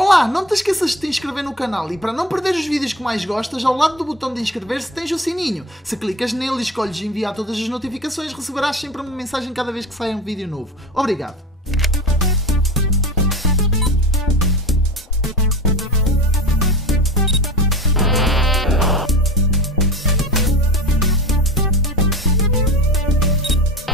Olá, não te esqueças de te inscrever no canal e para não perder os vídeos que mais gostas, ao lado do botão de inscrever-se tens o sininho. Se clicas nele e escolhes enviar todas as notificações, receberás sempre uma mensagem cada vez que sair um vídeo novo. Obrigado.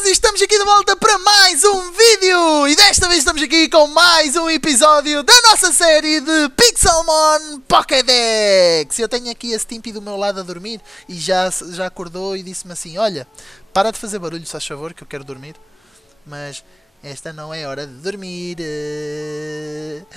E estamos aqui de volta para mais um vídeo E desta vez estamos aqui com mais um episódio da nossa série de Pixelmon Pokédex Eu tenho aqui a Stimpy do meu lado a dormir e já, já acordou e disse-me assim Olha, para de fazer barulho, se faz favor, que eu quero dormir Mas esta não é hora de dormir.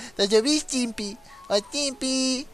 Estás a ouvir, Stimpy? Oi, Stimpy!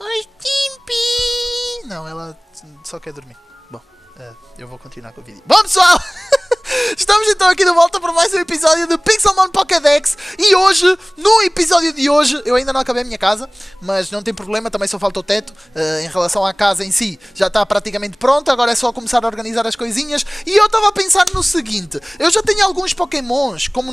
Oi, Stimpy! Não, ela só quer dormir Bom, eh, eu vou continuar com o vídeo. Bom pessoal, estamos então aqui de volta para mais um episódio do Pixelmon Pokédex e hoje, no episódio de hoje, eu ainda não acabei a minha casa, mas não tem problema, também só falta o teto. eh, em relação à casa em si, já está praticamente pronta, agora é só começar a organizar as coisinhas. E eu estava a pensar no seguinte: eu já tenho alguns Pokémons, como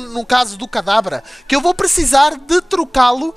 no caso do Cadabra, que eu vou precisar de trocá-lo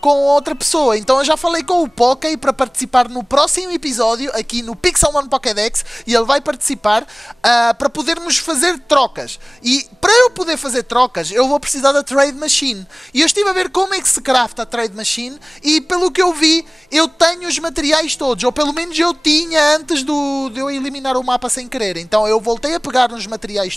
com outra pessoa. Então eu já falei com o Poké para participar no próximo episódio aqui no Pixelmon Pokédex e ele vai participar ah, para podermos fazer trocas. E para eu poder fazer trocas, eu vou precisar da Trade Machine. E eu estive a ver como é que se crafta a Trade Machine e pelo que eu vi, eu tenho os materiais todos, ou pelo menos eu tinha antes do, de eu eliminar o mapa sem querer. Então eu voltei a pegar nos materiais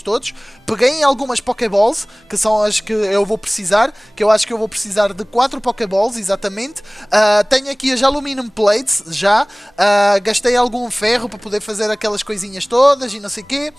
todos, peguei algumas Pokéballs, que são as que eu vou precisar, que eu acho que eu vou precisar de 4 Pokéballs, exatamente. Ah, tenho aqui as Aluminum Plates, já. Ah, gastei algum ferro para poder fazer aquelas coisinhas todas e não sei o quê.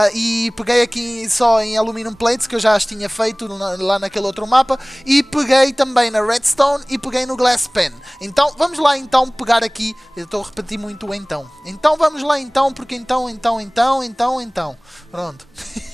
Ah, e peguei aqui só em Aluminum Plates, que eu já as tinha feito na- lá naquele outro mapa. E peguei também na Redstone e peguei no Glass Pen. Então vamos lá então pegar aqui. Eu estou a repetir muito o então. Então vamos lá então, porque então, então, então, então, então. Pronto.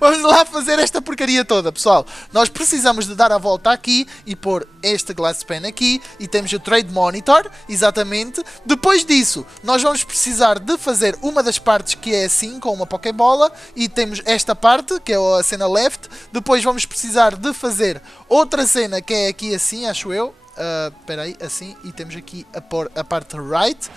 Vamos lá fazer esta porcaria toda, pessoal. Nós precisamos de dar a volta aqui e pôr este glass pen aqui e temos o trade monitor, exatamente. Depois disso, nós vamos precisar de fazer uma das partes que é assim, com uma Pokébola, e temos esta parte, que é a cena left. Depois vamos precisar de fazer outra cena que é aqui assim, acho eu. Ah, Espera aí, assim, e temos aqui a, por, a parte right,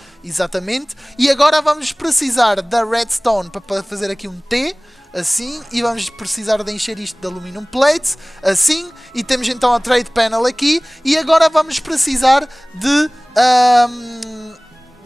exatamente. E agora vamos precisar da redstone para fazer aqui um T, assim, e vamos precisar de encher isto de aluminum plates, assim, e temos então a trade panel aqui, e agora vamos precisar de, ahm,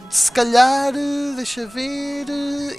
se calhar, deixa ver,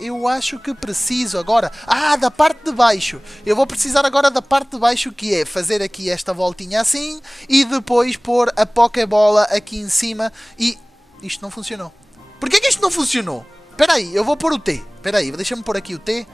eu acho que preciso agora, ah, da parte de baixo, eu vou precisar agora da parte de baixo que é fazer aqui esta voltinha assim, e depois pôr a Pokébola aqui em cima, e isto não funcionou. Porquê que isto não funcionou? Espera aí, eu vou pôr o T, espera aí, deixa-me pôr aqui o T,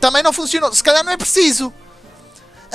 também não funcionou. Se calhar não é preciso.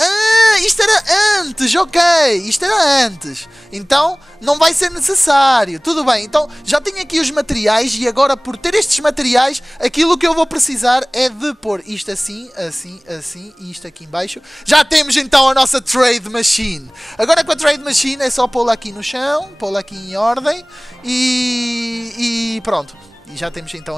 Ah, isto era antes, ok. Isto era antes. Então não vai ser necessário. Tudo bem. Então já tenho aqui os materiais e agora por ter estes materiais, aquilo que eu vou precisar é de pôr isto assim, assim, assim e isto aqui em baixo. Já temos então a nossa trade machine. Agora com a trade machine é só pô-la aqui no chão, pô-la aqui em ordem e, e pronto. Já temos então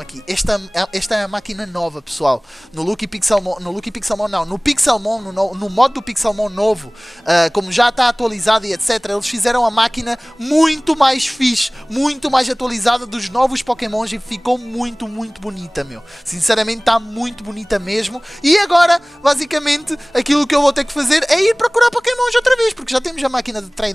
aqui. Esta, esta é a máquina nova, pessoal. No Lucky Pixelmon. No Lucky Pixelmon não. No Pixelmon, no, no, modo do Pixelmon novo, ah, como já está atualizado e etc. Eles fizeram a máquina muito mais fixe, muito mais atualizada dos novos Pokémons e ficou muito, muito bonita, meu. Sinceramente está muito bonita mesmo. E agora, basicamente, aquilo que eu vou ter que fazer é ir procurar Pokémons outra vez, porque já temos a máquina de Train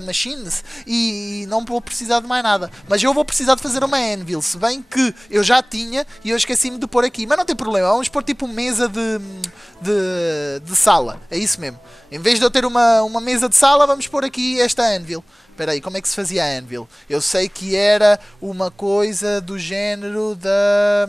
Machines e não vou precisar de mais nada. Mas eu vou precisar de fazer uma Anvil, se bem que eu já tinha e eu esqueci-me de pôr aqui. Mas não tem problema, vamos pôr tipo mesa de, de, de sala. É isso mesmo. Em vez de eu ter uma, uma mesa de sala, vamos pôr aqui esta Anvil. Espera aí, como é que se fazia a Anvil? Eu sei que era uma coisa do género da...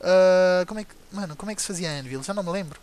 ah, como é que... Mano, como é que se fazia a Anvil? Já não me lembro.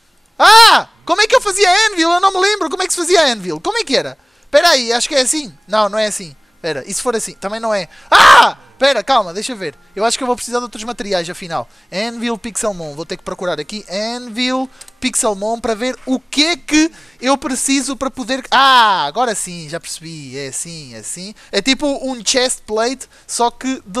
Ah! Como é que eu fazia a Anvil? Eu não me lembro como é que se fazia a Anvil. Como é que era? Espera aí, acho que é assim. Não, não é assim. Espera, e se for assim? Também não é. Ah! Espera, calma, deixa ver. Eu acho que eu vou precisar de outros materiais, afinal. Anvil Pixelmon. Vou ter que procurar aqui Anvil Pixelmon para ver o que é que eu preciso para poder... Ah, agora sim, já percebi. É assim, é assim. É tipo um chest plate, só que de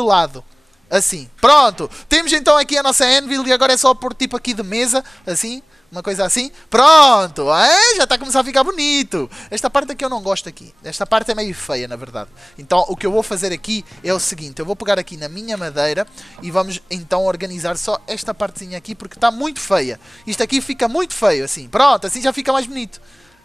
lado. Assim. Pronto. Temos então aqui a nossa Anvil e agora é só pôr tipo aqui de mesa, assim uma coisa assim. Pronto, é, já está a começar a ficar bonito. Esta parte aqui eu não gosto aqui. Esta parte é meio feia, na verdade. Então, o que eu vou fazer aqui é o seguinte. Eu vou pegar aqui na minha madeira e vamos então organizar só esta partezinha aqui, porque está muito feia. Isto aqui fica muito feio, assim. Pronto, assim já fica mais bonito.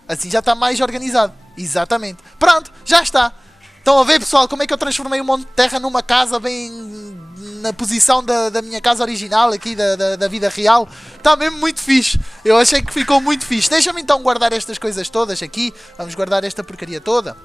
Assim já está mais organizado. Exatamente. Pronto, já está. Estão a ver, pessoal, como é que eu transformei um monte terra numa casa bem na posição da, da minha casa original aqui, da, da, da, vida real? Está mesmo muito fixe. Eu achei que ficou muito fixe. Deixa-me então guardar estas coisas todas aqui. Vamos guardar esta porcaria toda.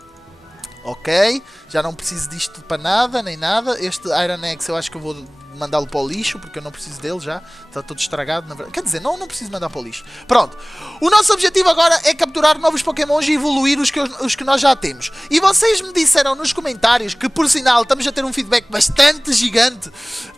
Ok, já não preciso disto para nada, nem nada. Este Iron Axe eu acho que eu vou mandá-lo para o lixo, porque eu não preciso dele já. Está todo estragado, na verdade. Quer dizer, não, não preciso mandar para o lixo. Pronto. O nosso objetivo agora é capturar novos Pokémons e evoluir os que, os que nós já temos. E vocês me disseram nos comentários que, por sinal, estamos a ter um feedback bastante gigante.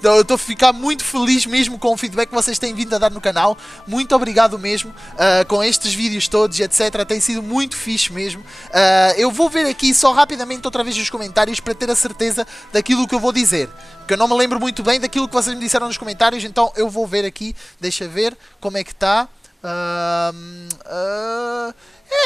Eu estou a ficar muito feliz mesmo com o feedback que vocês têm vindo a dar no canal. Muito obrigado mesmo uh, com estes vídeos todos, etc. Tem sido muito fixe mesmo. Uh, eu vou ver aqui só rapidamente outra vez os comentários para ter a certeza daquilo que eu vou dizer. Porque eu não me lembro muito bem daquilo que vocês me disseram nos comentários, então eu vou ver aqui, deixa ver como é que está. Uh, uh,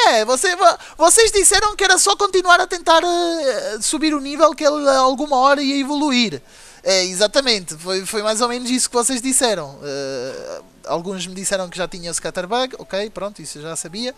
é, você, vocês disseram que era só continuar a tentar uh, subir o nível que ele alguma hora ia evoluir. É, exatamente, foi, foi mais ou menos isso que vocês disseram. Uh, alguns me disseram que já tinha o Scatterbug, ok, pronto, isso eu já sabia.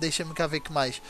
Deixa-me cá ver que mais.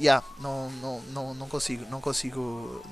Yeah, não, não, não, não consigo, não consigo,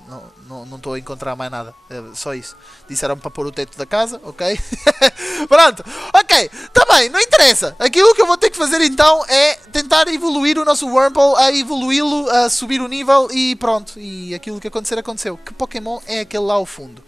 não estou não, a encontrar mais nada, é só isso. Disseram para pôr o teto da casa, ok? Pronto, ok, tá bem, não interessa. Aquilo que eu vou ter que fazer então é tentar evoluir o nosso Wurmple, a evoluí-lo, a subir o nível e pronto. E aquilo que acontecer, aconteceu. Que Pokémon é aquele lá ao fundo?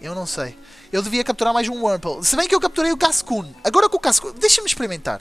Eu não sei. Eu devia capturar mais um Wurmple. Se bem que eu capturei o Cascoon. Agora com o Cascoon, deixa-me experimentar.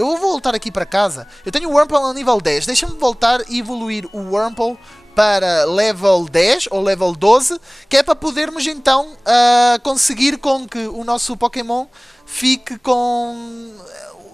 Eu vou voltar aqui para casa. Eu tenho o Wurmple a nível 10. Deixa-me voltar e evoluir o Wurmple para level 10 ou level 12, que é para podermos então uh, conseguir com que o nosso Pokémon fique com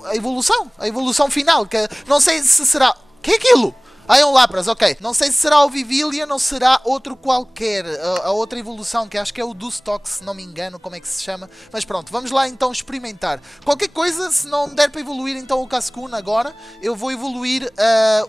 a evolução, a evolução final, que não sei se será... que é aquilo? Ah, é um Lapras, ok. Não sei se será o Vivilion ou será outro qualquer. A, a, outra evolução, que acho que é o Dustox, se não me engano, como é que se chama. Mas pronto, vamos lá então experimentar. Qualquer coisa, se não der para evoluir então o Cascuna agora, eu vou evoluir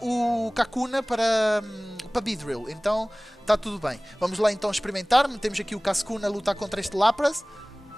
uh, o Kakuna para, um, para Beedrill. Então, está tudo bem. Vamos lá então experimentar. Metemos aqui o Cascuna a lutar contra este Lapras.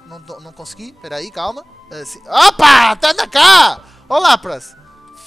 Não, não consegui, espera aí, calma. Assim. Opa, tá anda cá! Ó Lapras!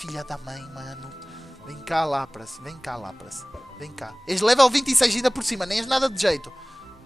Filha da mãe, mano. Vem cá, Lapras. Vem cá, Lapras. Vem cá. És level 26 ainda por cima. Nem és nada de jeito.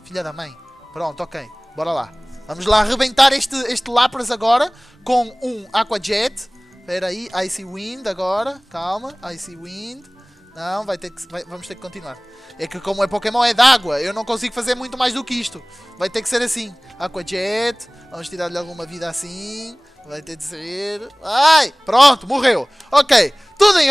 Filha da mãe. Pronto, ok. Bora lá. Vamos lá arrebentar este, este Lapras agora com um Aqua Jet. Espera aí. Icy Wind agora. Calma. Icy Wind. Não, vai ter que, vai, vamos ter que continuar. É que como é Pokémon é d'água, eu não consigo fazer muito mais do que isto. Vai ter que ser assim. Aqua Jet. Vamos tirar-lhe alguma vida assim. Vai ter de ser... Ai! Pronto, morreu. Ok, tudo em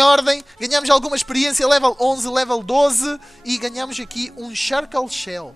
ordem. Ganhamos alguma experiência, level 11, level 12. E ganhamos aqui um Sharkle Shell.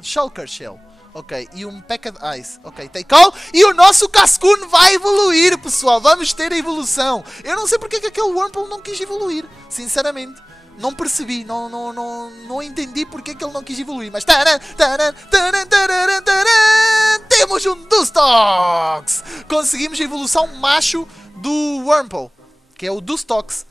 Shulker Shell. Ok, e um Packed Ice. Ok, take all. E o nosso Cascoon vai evoluir, pessoal. Vamos ter a evolução. Eu não sei porque é que aquele Wurmple não quis evoluir. Sinceramente. Não percebi, não, não, não, não entendi porque é que ele não quis evoluir. Mas taran, taran, taran, taran, taran, temos um Dustox! Conseguimos a evolução macho do Wurmple, que é o Dustox,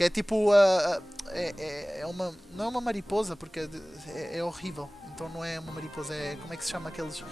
que é tipo. Uh, é, é, é, uma. Não é uma mariposa, porque é, é horrível então não é uma mariposa, é. Como é que se chama aqueles.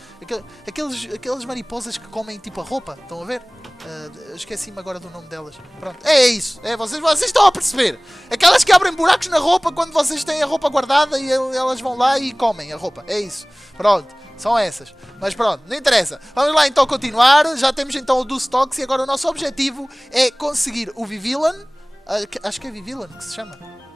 Aqueles, aqueles mariposas que comem tipo a roupa, estão a ver? Uh, Esqueci-me agora do nome delas. Pronto, é isso, é, vocês, vocês estão a perceber. Aquelas que abrem buracos na roupa quando vocês têm a roupa guardada e elas vão lá e comem a roupa. É isso. Pronto, são essas. Mas pronto, não interessa. Vamos lá então continuar. Já temos então o Dustox e agora o nosso objetivo é conseguir o Vivilan. Uh, acho que é Vivilan que se chama.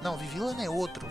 Não, Vivilan é outro.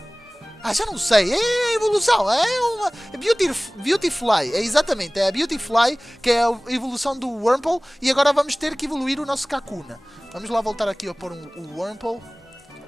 Ah, já não sei. É evolução. É uma. É Beauty, Beautyfly. É exatamente. É a Beautyfly, que é a evolução do Wurmple. E agora vamos ter que evoluir o nosso Kakuna. Vamos lá voltar aqui a pôr um, o Wurmple.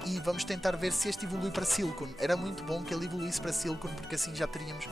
e vamos tentar ver se este evolui para Silicon. Era muito bom que ele evoluísse para Silicon, porque assim já teríamos...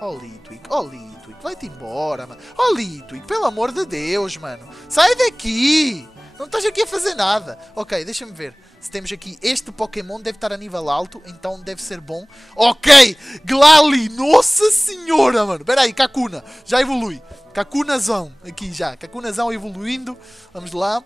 Oh, Litwick, oh, Litwick, vai-te embora, mano. Oh, Litwick, pelo amor de Deus, mano. Sai daqui! Não estás aqui a fazer nada. Ok, deixa-me ver. Se temos aqui este Pokémon, deve estar a nível alto, então deve ser bom. Ok, Glalie, nossa senhora, mano. Espera aí, Kakuna, já evolui. Kakunazão, aqui já. Kakunazão evoluindo. Vamos lá.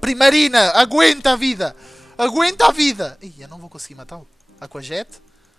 Primarina, aguenta a vida. Aguenta a vida. Ih, eu não vou conseguir matá-lo. Aquajet.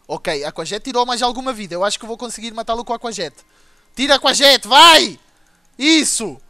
Ok, Aquajet tirou mais alguma vida. Eu acho que vou conseguir matá-lo com Aquajet. Tira Aquajet, vai! Isso!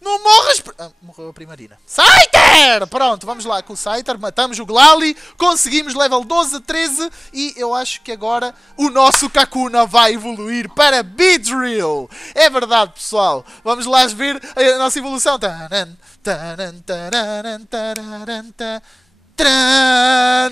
Não morras... Ah, morreu a Primarina. Scyther! Pronto, vamos lá com o Scyther. Matamos o Glalie. Conseguimos level 12 a 13. E eu acho que agora o nosso Kakuna vai evoluir para Beedrill. É verdade, pessoal. Vamos lá ver a nossa evolução. Taran, taran, taran.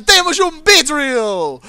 Temos um Beedrill!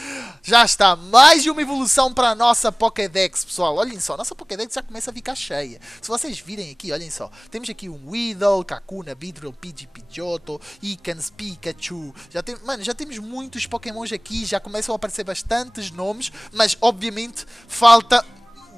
Já está, mais de uma evolução para a nossa Pokédex, pessoal. Olhem só, nossa Pokédex já começa a ficar cheia. Se vocês virem aqui, olhem só. Temos aqui um Weedle, Kakuna, Beedrill, Pidgey, Pidgeotto, Ikans, Pikachu. Já tem, mano, já temos muitos Pokémons aqui, já começam a aparecer bastantes nomes, mas obviamente falta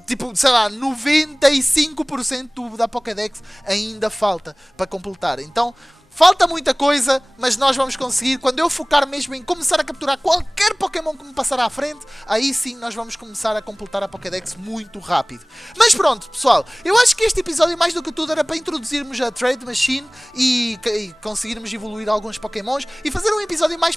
tipo, sei lá, 95% da Pokédex ainda falta para completar. Então, Falta muita coisa, mas nós vamos conseguir. Quando eu focar mesmo em começar a capturar qualquer Pokémon que me passar à frente, aí sim nós vamos começar a completar a Pokédex muito rápido. Mas pronto, pessoal, eu acho que este episódio, mais do que tudo, era para introduzirmos a Trade Machine e, e conseguirmos evoluir alguns Pokémons e fazer um episódio mais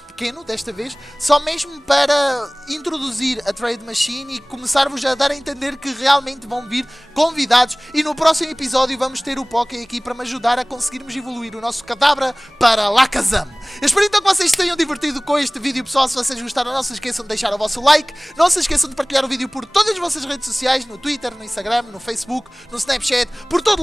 pequeno, desta vez, só mesmo para introduzir a Trade Machine e começar-vos a dar a entender que realmente vão vir convidados. E no próximo episódio vamos ter o Poké aqui para me ajudar a conseguirmos evoluir o nosso cadáver para Lakazam. Eu espero então que vocês tenham divertido com este vídeo, pessoal. Se vocês gostaram, não se esqueçam de deixar o vosso like. Não se esqueçam de partilhar o vídeo por todas as vossas redes sociais, no Twitter, no Instagram, no Facebook, no Snapchat, por todo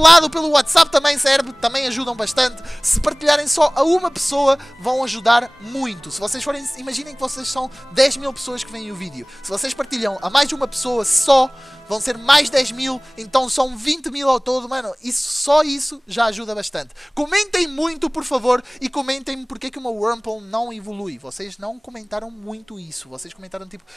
lado, pelo WhatsApp também serve, também ajudam bastante. Se partilharem só a uma pessoa, vão ajudar muito. Se vocês forem, imaginem que vocês são 10 mil pessoas que veem o vídeo. Se vocês partilham a mais de uma pessoa só, vão ser mais 10 mil, então são 20 mil ao todo, mano. Isso, só isso já ajuda bastante. Comentem muito, por favor, e comentem porque é que uma Wurmple não evolui. Vocês não comentaram muito isso. Vocês comentaram tipo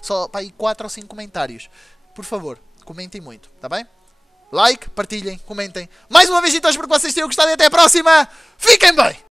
só para aí 4 ou 5 comentários. Por favor, comentem muito, tá bem? Like, partilhem, comentem. Mais uma vez então, espero que vocês tenham gostado e até a próxima. Fiquem bem!